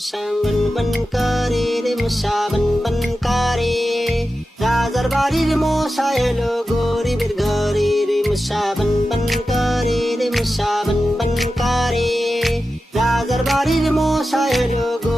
Shaman Bankari, Shaman Bankari, Razar Bari, Mosa, Yellow Gori, Birgari, Shaman Bankari, Shaman Bankari, Razar Bari, Mosa, Yellow Gori.